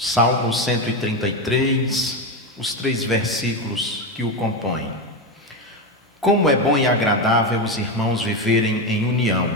Salmo 133, os três versículos que o compõem. Como é bom e agradável os irmãos viverem em união.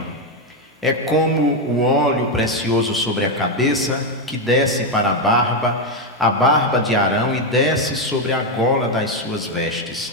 É como o óleo precioso sobre a cabeça, que desce para a barba, a barba de Arão, e desce sobre a gola das suas vestes.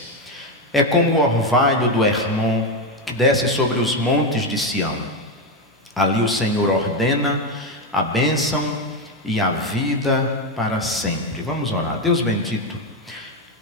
É como o orvalho do Hermon, que desce sobre os montes de Sião. Ali o Senhor ordena a bênção e a vida para sempre. Vamos orar. Deus bendito,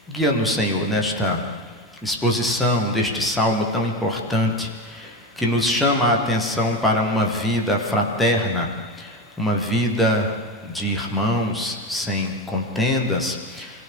guia-nos, Senhor, nesta exposição deste salmo tão importante que nos chama a atenção para uma vida fraterna, uma vida de irmãos sem contendas,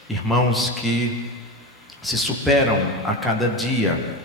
irmãos que se superam a cada dia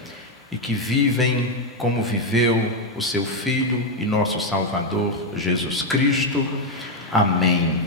e que vivem como viveu o seu Filho e nosso Salvador Jesus Cristo. Amém.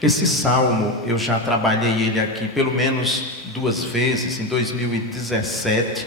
Esse salmo eu já trabalhei ele aqui pelo menos duas vezes, em 2017,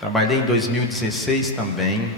trabalhei em 2016 também,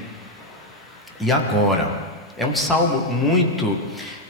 e agora. É um salmo muito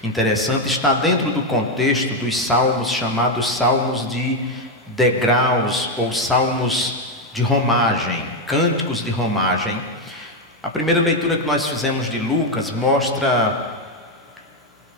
interessante, está dentro do contexto dos salmos chamados salmos de degraus ou salmos de romagem, cânticos de romagem. A primeira leitura que nós fizemos de Lucas mostra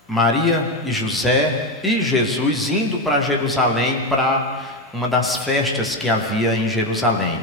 Maria e José e Jesus indo para Jerusalém para uma das festas que havia em Jerusalém.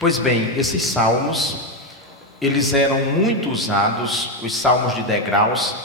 Pois bem, esses salmos, eles eram muito usados, os salmos de degraus,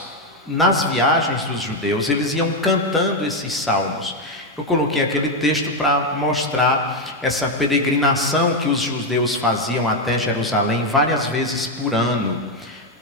nas viagens dos judeus, eles iam cantando esses salmos. Eu coloquei aquele texto para mostrar essa peregrinação que os judeus faziam até Jerusalém várias vezes por ano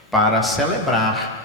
para celebrar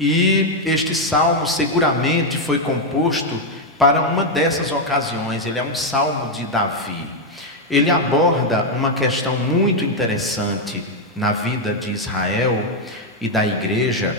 e este salmo seguramente foi composto para uma dessas ocasiões. Ele é um salmo de Davi. Ele aborda uma questão muito interessante na vida de Israel e da igreja,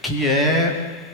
que é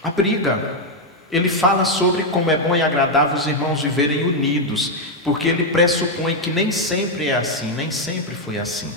a briga. Ele fala sobre como é bom e agradável os irmãos viverem unidos, porque ele pressupõe que nem sempre é assim, nem sempre foi assim.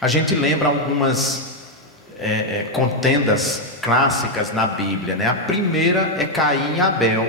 A gente lembra algumas é, é, contendas clássicas na Bíblia. Né? A primeira é Caim e Abel,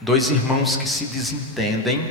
dois irmãos que se desentendem,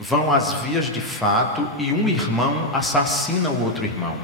vão às vias de fato e um irmão assassina o outro irmão.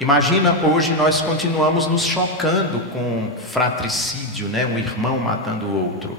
Imagina, hoje nós continuamos nos chocando com fratricídio, né? um irmão matando o outro.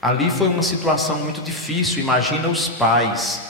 Ali foi uma situação muito difícil. Imagina os pais,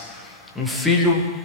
um filho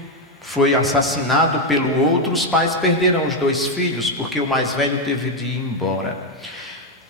foi assassinado pelo outro, os pais perderam os dois filhos, porque o mais velho teve de ir embora.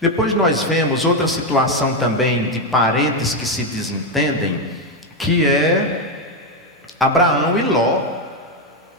Depois nós vemos outra situação também de parentes que se desentendem, que é Abraão e Ló.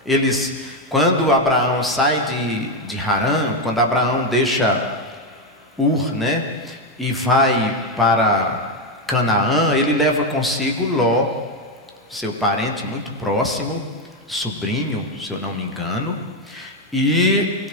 Eles, quando Abraão sai de, de Harã, quando Abraão deixa Ur, né, e vai para Canaã, ele leva consigo Ló, seu parente muito próximo, sobrinho, se eu não me engano, e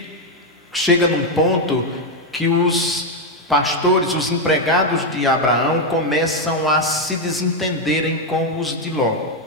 chega num ponto que os pastores, os empregados de Abraão começam a se desentenderem com os de Ló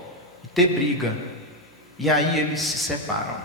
e ter briga. E aí eles se separam.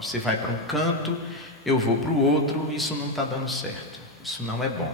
Você vai para um canto, eu vou para o outro, isso não está dando certo, isso não é bom.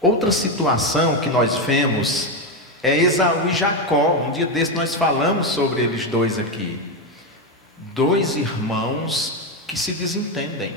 Outra situação que nós vemos é Esaú e Jacó. Um dia desse nós falamos sobre eles dois aqui. Dois irmãos que se desentendem.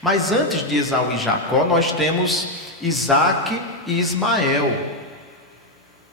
Mas antes de Esaú e Jacó, nós temos Isaac e Ismael,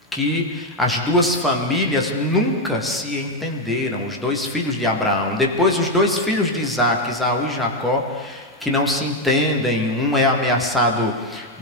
que as duas famílias nunca se entenderam, os dois filhos de Abraão. Depois, os dois filhos de Isaac, Esaú e Jacó, que não se entendem, um é ameaçado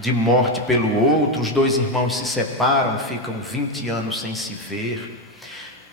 de morte pelo outro, os dois irmãos se separam, ficam 20 anos sem se ver.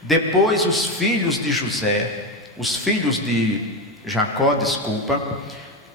Depois, os filhos de José, os filhos de Jacó, desculpa,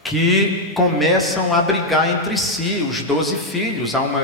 que começam a brigar entre si, os doze filhos, há uma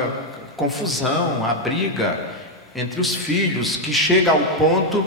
confusão, a briga entre os filhos, que chega ao ponto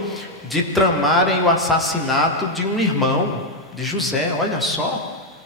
de tramarem o assassinato de um irmão de José, olha só,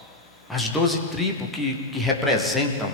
as doze tribos que, que representam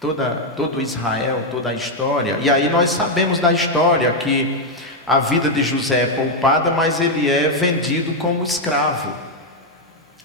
toda, todo Israel, toda a história. E aí nós sabemos da história que a vida de José é poupada, mas ele é vendido como escravo.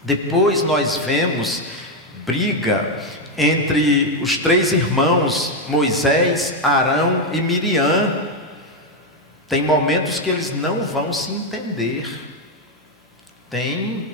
Depois nós vemos briga entre os três irmãos, Moisés, Arão e Miriam. Tem momentos que eles não vão se entender. Tem,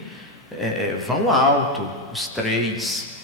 é, vão alto os três.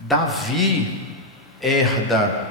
Davi herda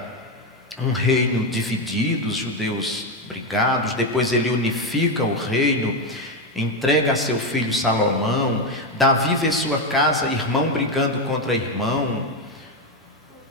um reino dividido, os judeus brigados, depois ele unifica o reino, entrega a seu filho Salomão, Davi vê sua casa, irmão brigando contra irmão,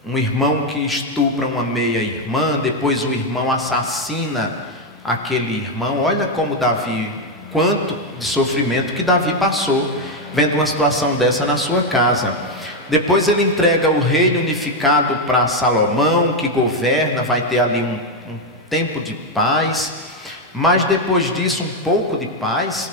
um irmão que estupra uma meia-irmã, depois o irmão assassina aquele irmão. Olha como Davi, quanto de sofrimento que Davi passou vendo uma situação dessa na sua casa. Depois ele entrega o reino unificado para Salomão, que governa, vai ter ali um, um tempo de paz, mas depois disso, um pouco de paz,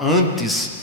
antes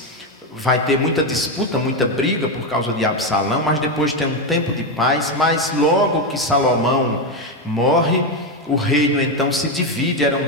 vai ter muita disputa, muita briga por causa de Absalão, mas depois tem um tempo de paz. Mas logo que Salomão morre, o reino então se divide. Eram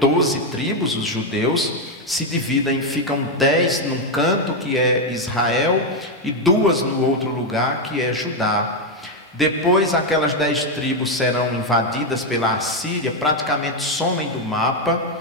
doze tribos, os judeus, se dividem, ficam dez num canto que é Israel e duas no outro lugar que é Judá. Depois aquelas dez tribos serão invadidas pela Assíria, praticamente somem do mapa.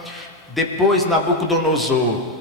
Depois Nabucodonosor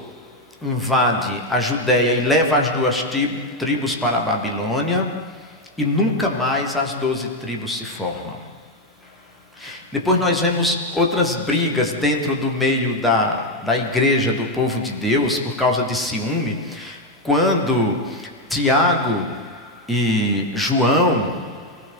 invade a Judéia e leva as duas tribos para a Babilônia, e nunca mais as doze tribos se formam. Depois nós vemos outras brigas dentro do meio da, da igreja do povo de Deus, por causa de ciúme, quando Tiago e João,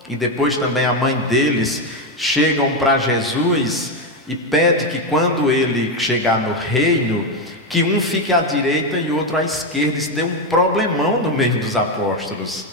e depois também a mãe deles, chegam para Jesus e pede que quando ele chegar no reino, que um fique à direita e outro à esquerda. Isso deu um problemão no meio dos apóstolos.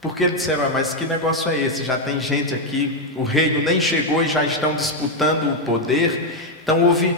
Porque eles disseram, ah, mas que negócio é esse? Já tem gente aqui, o reino nem chegou e já estão disputando o poder. Então houve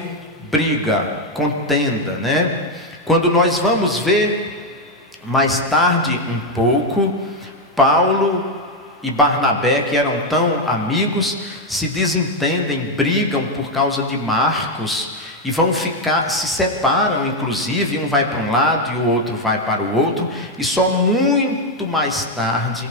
briga, contenda, né? Quando nós vamos ver mais tarde um pouco, Paulo e Barnabé, que eram tão amigos, se desentendem, brigam por causa de Marcos e vão ficar, se separam, inclusive, um vai para um lado e o outro vai para o outro, e só muito mais tarde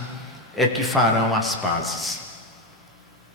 é que farão as pazes.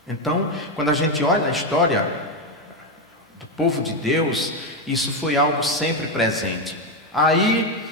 Então, quando a gente olha a história do povo de Deus, isso foi algo sempre presente. Aí,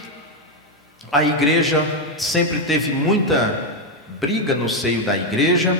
a igreja sempre teve muita briga no seio da igreja,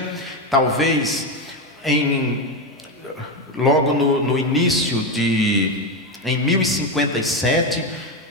talvez em logo no, no início de, em 1057,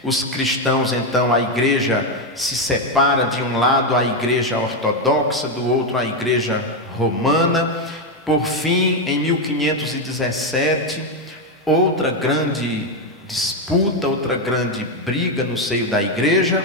os cristãos, então, a igreja se separa de um lado a igreja ortodoxa, do outro a igreja romana. Por fim, em 1517, outra grande disputa, outra grande briga no seio da igreja,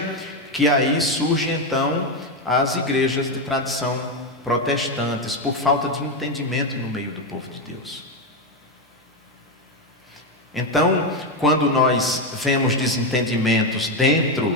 que aí surge então as igrejas de tradição protestantes, por falta de entendimento no meio do povo de Deus. Então, quando nós vemos desentendimentos dentro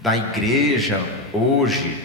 da igreja hoje,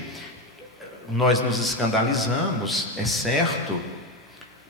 nós nos escandalizamos, é certo,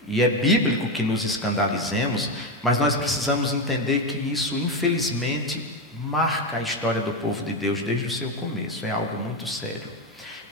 e é bíblico que nos escandalizemos, mas nós precisamos entender que isso, infelizmente, marca a história do povo de Deus desde o seu começo, é algo muito sério.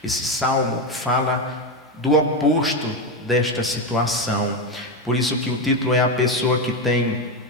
Esse salmo fala do oposto desta situação, por isso que o título é A Pessoa que Tem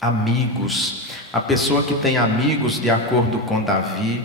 amigos. A pessoa que tem amigos, de acordo com Davi,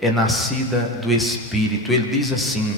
é nascida do Espírito. Ele diz assim: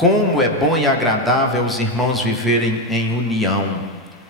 Como é bom e agradável os irmãos viverem em união.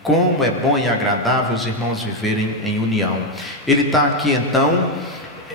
Como é bom e agradável os irmãos viverem em união. Ele está aqui então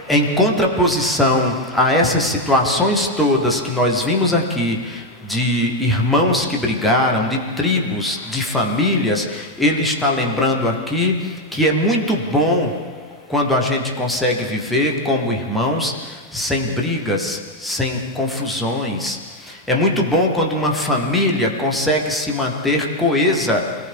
em contraposição a essas situações todas que nós vimos aqui, de irmãos que brigaram, de tribos, de famílias, ele está lembrando aqui que é muito bom quando a gente consegue viver como irmãos, sem brigas, sem confusões. É muito bom quando uma família consegue se manter coesa.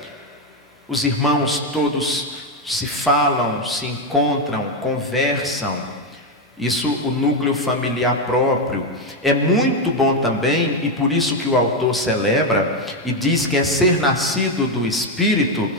Os irmãos todos se falam, se encontram, conversam isso, o núcleo familiar próprio. É muito bom também, e por isso que o autor celebra e diz que é ser nascido do Espírito,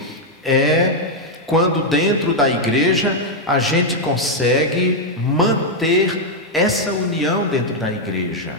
é quando dentro da igreja a gente consegue manter essa união dentro da igreja,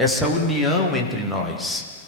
essa união entre nós.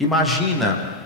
Imagina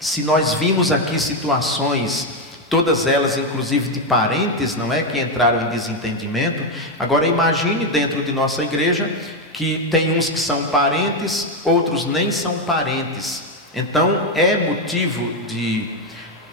se nós vimos aqui situações, todas elas inclusive de parentes, não é, que entraram em desentendimento. Agora imagine dentro de nossa igreja que tem uns que são parentes, outros nem são parentes. Então é motivo de,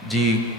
de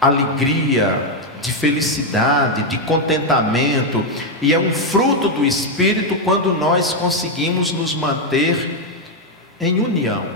alegria, de felicidade, de contentamento, e é um fruto do Espírito quando nós conseguimos nos manter em união.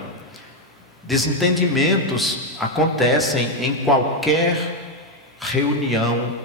Desentendimentos acontecem em qualquer reunião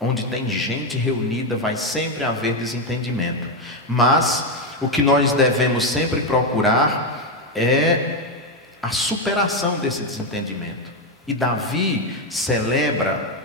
onde tem gente reunida, vai sempre haver desentendimento. Mas o que nós devemos sempre procurar é a superação desse desentendimento. E Davi celebra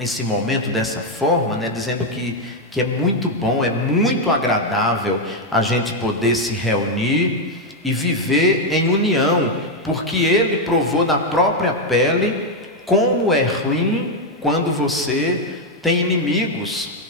esse momento dessa forma, né, dizendo que, que é muito bom, é muito agradável a gente poder se reunir e viver em união, porque ele provou na própria pele como é ruim quando você tem inimigos.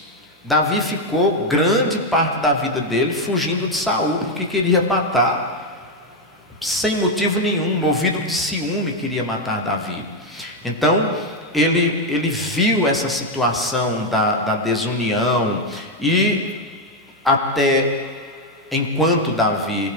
Davi ficou grande parte da vida dele fugindo de Saul, porque queria matar sem motivo nenhum, movido de ciúme, queria matar Davi. Então, ele, ele viu essa situação da, da desunião e até enquanto Davi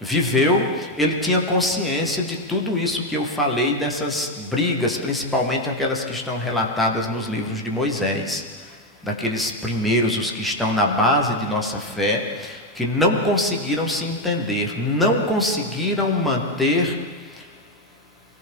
viveu, ele tinha consciência de tudo isso que eu falei, dessas brigas, principalmente aquelas que estão relatadas nos livros de Moisés, daqueles primeiros, os que estão na base de nossa fé, que não conseguiram se entender, não conseguiram manter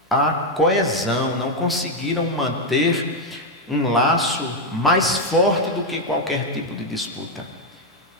a coesão, não conseguiram manter um laço mais forte do que qualquer tipo de disputa.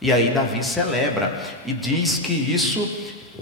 E aí Davi celebra e diz que isso,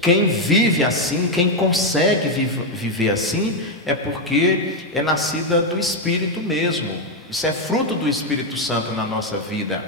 quem vive assim, quem consegue viver assim, é porque é nascida do Espírito mesmo. Isso é fruto do Espírito Santo na nossa vida.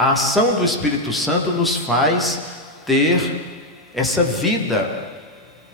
A ação do Espírito Santo nos faz ter essa vida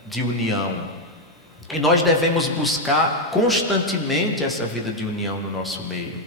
de união. E nós devemos buscar constantemente essa vida de união no nosso meio,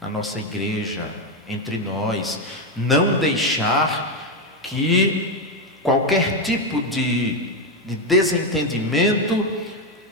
na nossa igreja, entre nós. Não deixar que qualquer tipo de, de desentendimento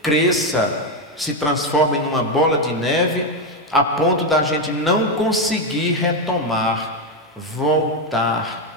cresça, se transforme numa bola de neve, a ponto da gente não conseguir retomar voltar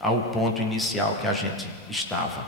ao ponto inicial que a gente estava.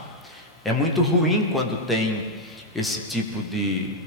É muito ruim quando tem esse tipo de,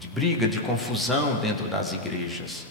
de briga, de confusão dentro das igrejas.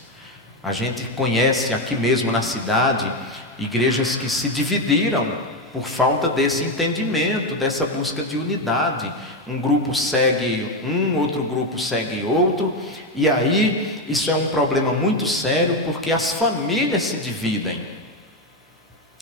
A gente conhece aqui mesmo na cidade igrejas que se dividiram por falta desse entendimento, dessa busca de unidade. Um grupo segue um, outro grupo segue outro, e aí isso é um problema muito sério porque as famílias se dividem.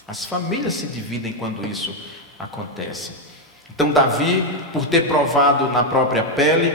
As famílias se dividem quando isso acontece. Então, Davi, por ter provado na própria pele,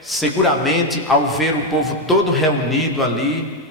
seguramente ao ver o povo todo reunido ali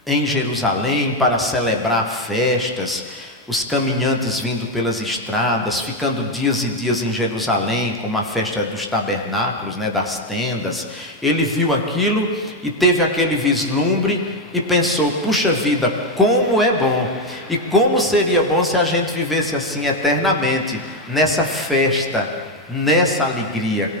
em Jerusalém para celebrar festas, os caminhantes vindo pelas estradas, ficando dias e dias em Jerusalém, como a festa dos tabernáculos, né, das tendas. Ele viu aquilo e teve aquele vislumbre e pensou: puxa vida, como é bom! E como seria bom se a gente vivesse assim eternamente, nessa festa, nessa alegria.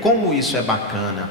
Como isso é bacana.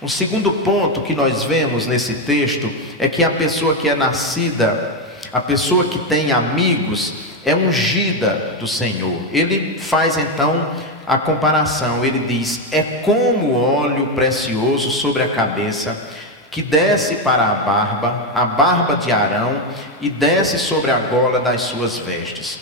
Um segundo ponto que nós vemos nesse texto é que a pessoa que é nascida, a pessoa que tem amigos, é ungida do Senhor. Ele faz então a comparação, ele diz: é como óleo precioso sobre a cabeça, que desce para a barba, a barba de Arão, e desce sobre a gola das suas vestes.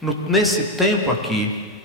No, nesse tempo aqui,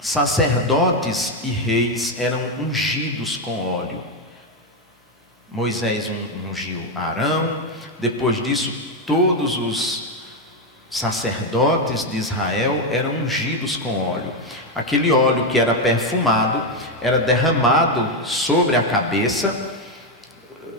sacerdotes e reis eram ungidos com óleo. Moisés ungiu Arão, depois disso, todos os sacerdotes de Israel eram ungidos com óleo. Aquele óleo que era perfumado era derramado sobre a cabeça.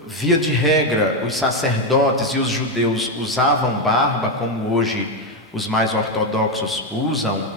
Via de regra, os sacerdotes e os judeus usavam barba, como hoje os mais ortodoxos usam.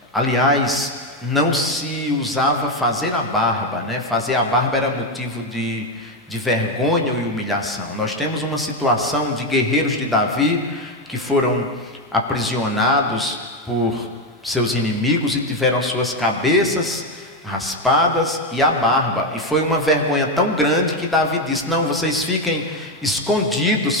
Aliás, não se usava fazer a barba, né? Fazer a barba era motivo de, de vergonha e humilhação. Nós temos uma situação de guerreiros de Davi que foram aprisionados por seus inimigos e tiveram suas cabeças raspadas e a barba. E foi uma vergonha tão grande que Davi disse: Não, vocês fiquem escondidos,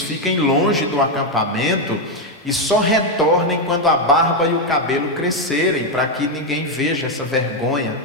fiquem longe do acampamento e só retornem quando a barba e o cabelo crescerem, para que ninguém veja essa vergonha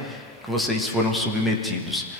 que vocês foram submetidos.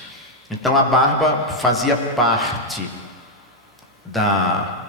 Então a barba fazia parte da,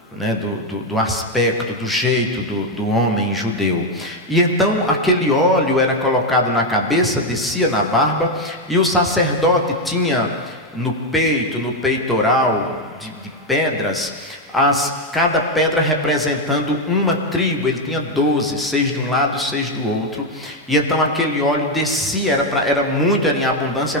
né, do, do, do, aspecto, do jeito do, do homem judeu. E então aquele óleo era colocado na cabeça, descia na barba, e o sacerdote tinha no peito, no peitoral de, de pedras, as, cada pedra representando uma tribo, ele tinha doze, seis de um lado, seis do outro, e então aquele óleo descia, era, pra, era muito, era em abundância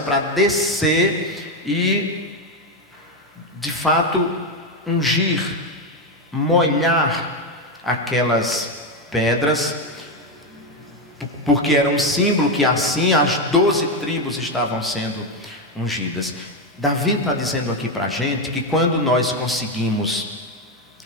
para descer e, de fato, ungir, molhar aquelas pedras, porque era um símbolo que assim as doze tribos estavam sendo ungidas. Davi está dizendo aqui para a gente que quando nós conseguimos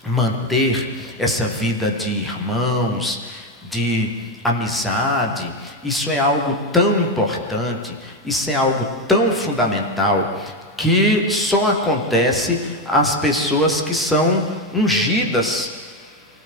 manter essa vida de irmãos, de amizade, isso é algo tão importante, isso é algo tão fundamental que só acontece às pessoas que são ungidas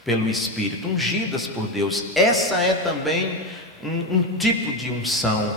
pelo Espírito, ungidas por Deus. Essa é também um, um tipo de unção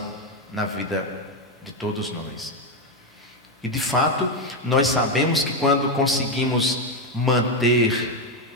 na vida de todos nós. E de fato, nós sabemos que quando conseguimos manter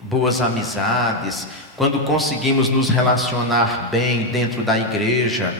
boas amizades, quando conseguimos nos relacionar bem dentro da igreja,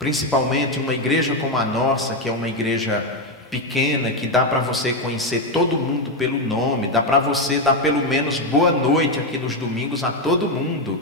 principalmente uma igreja como a nossa, que é uma igreja pequena, que dá para você conhecer todo mundo pelo nome, dá para você dar pelo menos boa noite aqui nos domingos a todo mundo,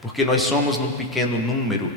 porque nós somos num pequeno número.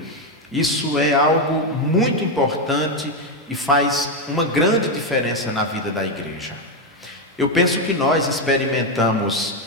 Isso é algo muito importante e faz uma grande diferença na vida da igreja. Eu penso que nós experimentamos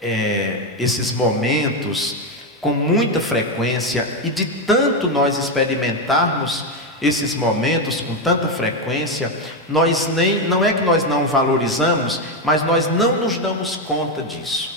é, esses momentos com muita frequência e de tanto nós experimentarmos esses momentos com tanta frequência, nós nem não é que nós não valorizamos, mas nós não nos damos conta disso.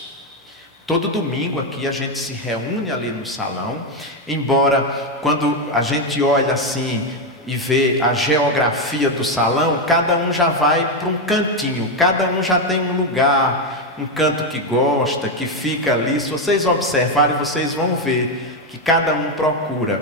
Todo domingo aqui a gente se reúne ali no salão, embora quando a gente olha assim e vê a geografia do salão, cada um já vai para um cantinho, cada um já tem um lugar, um canto que gosta, que fica ali. Se vocês observarem, vocês vão ver que cada um procura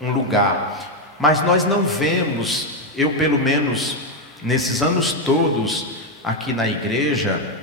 um lugar. Mas nós não vemos, eu pelo menos nesses anos todos aqui na igreja,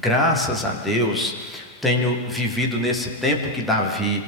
graças a Deus, tenho vivido nesse tempo que Davi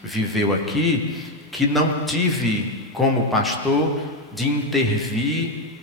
viveu aqui, que não tive como pastor, de intervir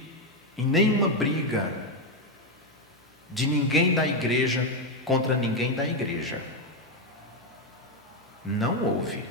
em nenhuma briga de ninguém da igreja contra ninguém da igreja. Não houve.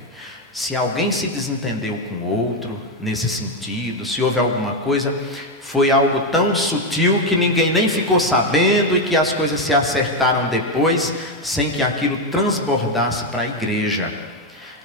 Se alguém se desentendeu com outro nesse sentido, se houve alguma coisa, foi algo tão sutil que ninguém nem ficou sabendo e que as coisas se acertaram depois, sem que aquilo transbordasse para a igreja.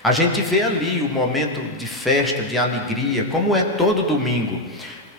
A gente vê ali o momento de festa, de alegria, como é todo domingo.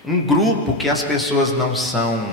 Um grupo que as pessoas não são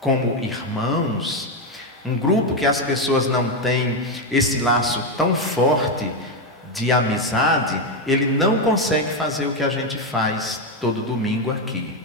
como irmãos, um grupo que as pessoas não têm esse laço tão forte de amizade, ele não consegue fazer o que a gente faz todo domingo aqui.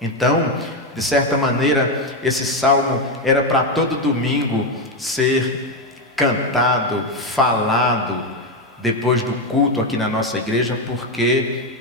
Então, de certa maneira, esse salmo era para todo domingo ser cantado, falado depois do culto aqui na nossa igreja, porque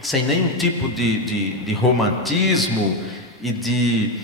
sem nenhum tipo de, de, de romantismo e de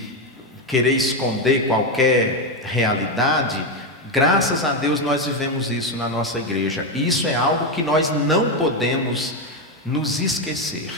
querer esconder qualquer realidade, graças a Deus nós vivemos isso na nossa igreja. E isso é algo que nós não podemos nos esquecer.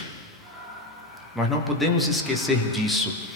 Nós não podemos esquecer disso.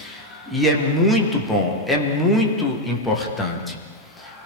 E é muito bom, é muito importante.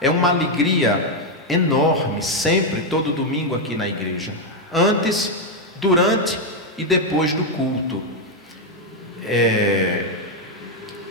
É uma alegria enorme, sempre, todo domingo aqui na igreja. Antes, durante e depois do culto. É,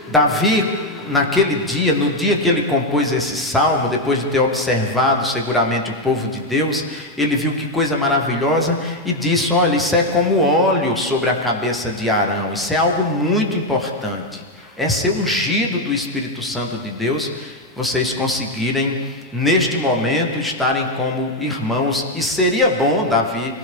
Davi, naquele dia, no dia que ele compôs esse salmo, depois de ter observado seguramente o povo de Deus, ele viu que coisa maravilhosa e disse: Olha, isso é como óleo sobre a cabeça de Arão, isso é algo muito importante, é ser ungido do Espírito Santo de Deus, vocês conseguirem, neste momento, estarem como irmãos, e seria bom, Davi,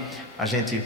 a gente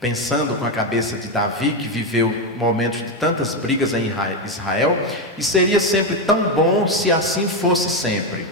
pensando com a cabeça de Davi, que viveu momentos de tantas brigas em Israel, e seria sempre tão bom se assim fosse sempre.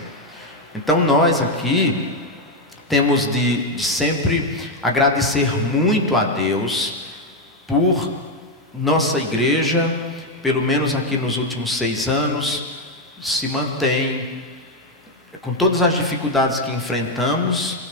Então nós aqui temos de, de sempre agradecer muito a Deus por nossa igreja, pelo menos aqui nos últimos seis anos, se mantém com todas as dificuldades que enfrentamos,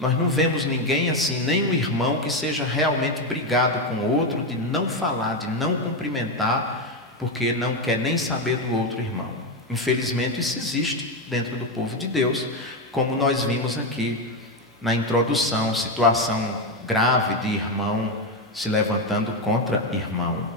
nós não vemos ninguém assim, nem um irmão que seja realmente brigado com o outro, de não falar, de não cumprimentar, porque não quer nem saber do outro irmão. Infelizmente, isso existe dentro do povo de Deus, como nós vimos aqui na introdução situação grave de irmão se levantando contra irmão.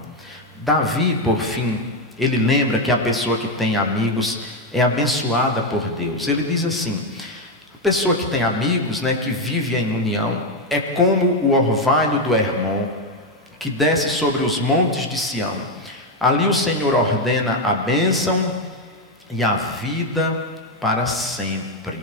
Davi, por fim, ele lembra que a pessoa que tem amigos é abençoada por Deus. Ele diz assim: Pessoa que tem amigos, né, que vive em união, é como o orvalho do Hermon, que desce sobre os montes de Sião. Ali o Senhor ordena a bênção e a vida para sempre.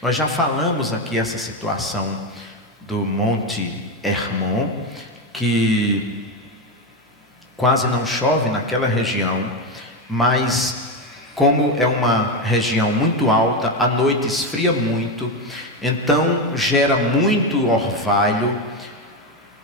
Nós já falamos aqui essa situação do Monte Hermon, que quase não chove naquela região, mas como é uma região muito alta, à noite esfria muito, então gera muito orvalho.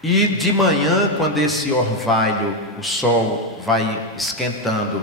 E de manhã, quando esse orvalho, o sol vai esquentando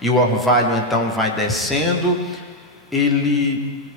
e o orvalho então vai descendo, ele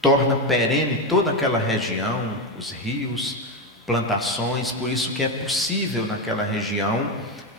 torna perene toda aquela região, os rios, plantações, por isso que é possível naquela região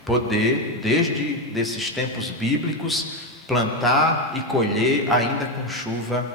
poder, desde desses tempos bíblicos, plantar e colher ainda com chuva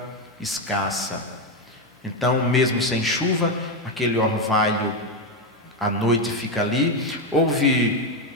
escassa. Então, mesmo sem chuva, aquele orvalho à noite fica ali. Houve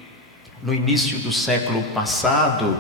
no início do século passado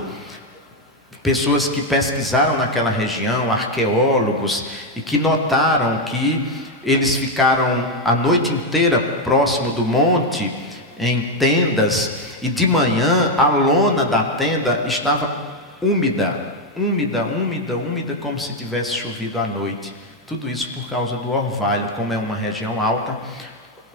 pessoas que pesquisaram naquela região, arqueólogos, e que notaram que eles ficaram a noite inteira próximo do monte em tendas e de manhã a lona da tenda estava úmida, úmida, úmida, úmida, como se tivesse chovido à noite. Tudo isso por causa do orvalho, como é uma região alta,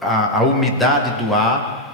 a, a umidade do ar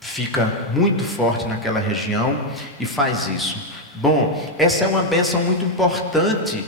fica muito forte naquela região e faz isso. Bom, essa é uma benção muito importante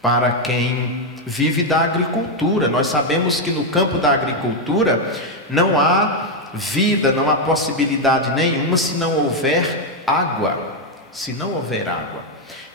para quem vive da agricultura. Nós sabemos que no campo da agricultura não há vida, não há possibilidade nenhuma se não houver água, se não houver água.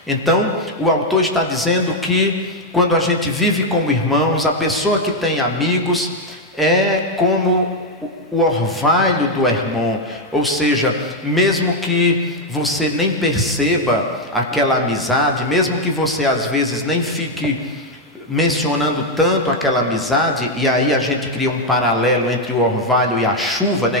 Então, o autor está dizendo que quando a gente vive como irmãos, a pessoa que tem amigos é como o orvalho do irmão, ou seja, mesmo que você nem perceba aquela amizade, mesmo que você às vezes nem fique mencionando tanto aquela amizade, e aí a gente cria um paralelo entre o orvalho e a chuva, né,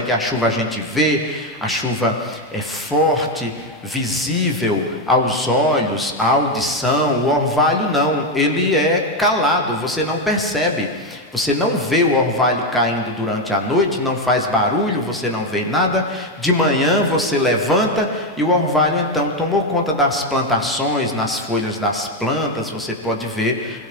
que a chuva a gente vê, a chuva é forte, visível aos olhos, à audição, o orvalho não, ele é calado, você não percebe. Você não vê o orvalho caindo durante a noite, não faz barulho, você não vê nada. De manhã você levanta e o orvalho então tomou conta das plantações, nas folhas das plantas, você pode ver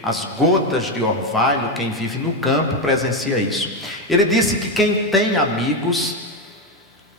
as gotas de orvalho. Quem vive no campo presencia isso. Ele disse que quem tem amigos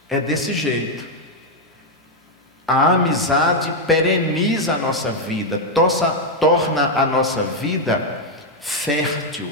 é desse jeito. A amizade pereniza a nossa vida, tossa, torna a nossa vida fértil.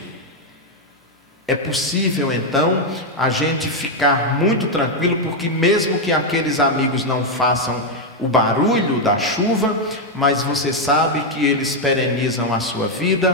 É possível então a gente ficar muito tranquilo, porque mesmo que aqueles amigos não façam o barulho da chuva, mas você sabe que eles perenizam a sua vida,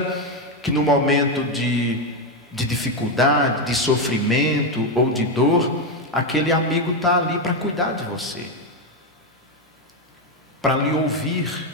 que no momento de, de dificuldade, de sofrimento ou de dor, aquele amigo está ali para cuidar de você, para lhe ouvir,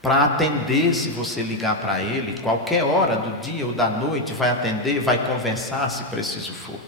para atender se você ligar para ele, qualquer hora do dia ou da noite, vai atender, vai conversar se preciso for.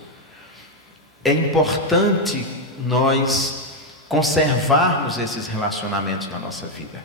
É importante nós conservarmos esses relacionamentos na nossa vida.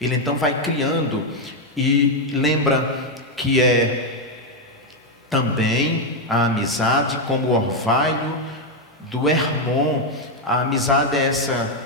Ele então vai criando e lembra que é também a amizade como o orvalho do Hermon. A amizade é essa,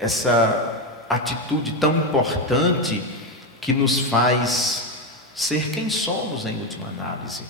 essa atitude tão importante que nos faz ser quem somos em última análise.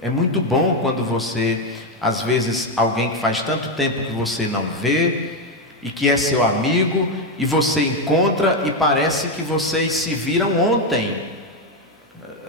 É muito bom quando você, às vezes, alguém que faz tanto tempo que você não vê e que é seu amigo, e você encontra e parece que vocês se viram ontem.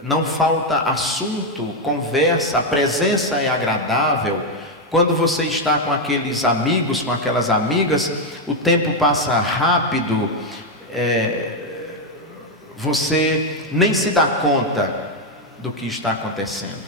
Não falta assunto, conversa, a presença é agradável. Quando você está com aqueles amigos, com aquelas amigas, o tempo passa rápido, é, você nem se dá conta do que está acontecendo.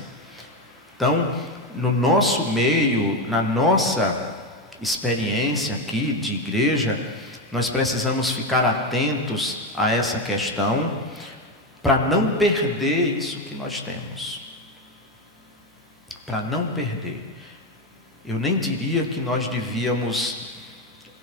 Então, no nosso meio, na nossa experiência aqui de igreja, nós precisamos ficar atentos a essa questão para não perder isso que nós temos. Para não perder. Eu nem diria que nós devíamos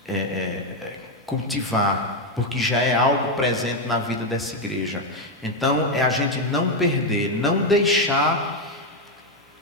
é, é, cultivar, porque já é algo presente na vida dessa igreja. Então, é a gente não perder, não deixar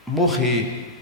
morrer.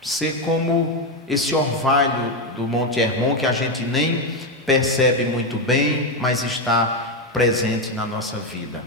Ser como esse orvalho do Monte Hermon que a gente nem percebe muito bem, mas está presente na nossa vida.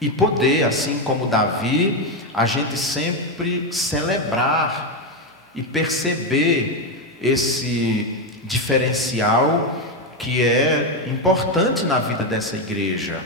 E poder, assim como Davi, a gente sempre celebrar e perceber esse diferencial que é importante na vida dessa igreja.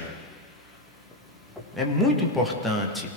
É muito importante.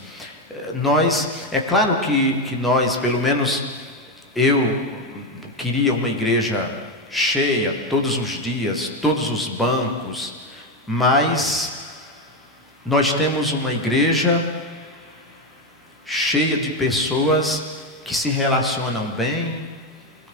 Nós, é claro que, que nós, pelo menos eu, queria uma igreja cheia todos os dias, todos os bancos, mas nós temos uma igreja cheia de pessoas que se relacionam bem,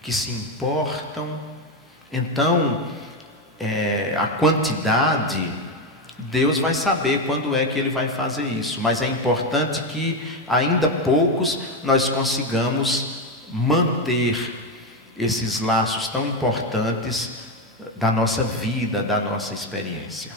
que se importam. Então, é, a quantidade, Deus vai saber quando é que Ele vai fazer isso, mas é importante que ainda poucos nós consigamos manter esses laços tão importantes da nossa vida, da nossa experiência.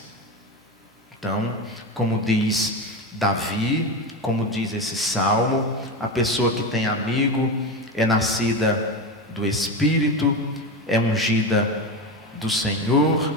Então, como diz Davi, como diz esse salmo, a pessoa que tem amigo é nascida do Espírito, é ungida do Senhor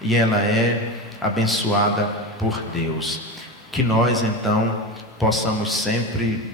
e ela é abençoada por Deus. Que nós então possamos sempre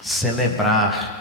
celebrar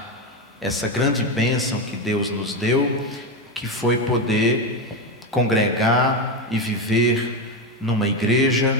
essa grande bênção que Deus nos deu, que foi poder congregar e viver numa igreja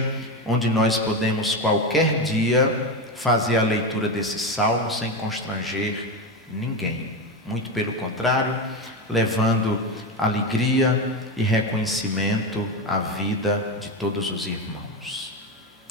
onde nós podemos qualquer dia fazer a leitura desse salmo sem constranger ninguém. Muito pelo contrário, levando alegria e reconhecimento à vida de todos os irmãos.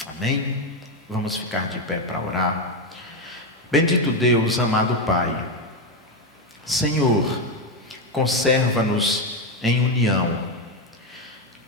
Amém? Vamos ficar de pé para orar. Bendito Deus, amado Pai, Senhor, conserva-nos em união,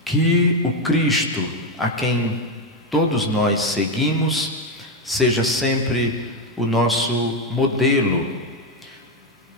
que o Cristo, a quem todos nós seguimos, seja sempre o nosso modelo.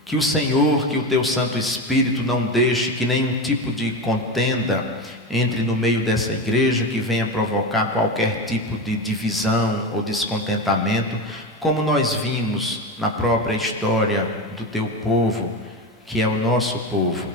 Que o Senhor, que o teu Santo Espírito não deixe que nenhum tipo de contenda entre no meio dessa igreja que venha provocar qualquer tipo de divisão ou descontentamento, como nós vimos na própria história do teu povo, que é o nosso povo.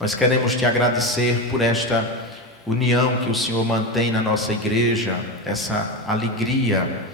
Nós queremos te agradecer por esta união que o Senhor mantém na nossa igreja, essa alegria,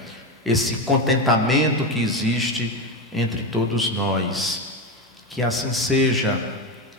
esse contentamento que existe entre todos nós. Que assim seja,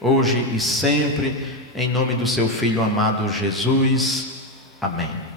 hoje e sempre, em nome do seu Filho amado Jesus. Amém.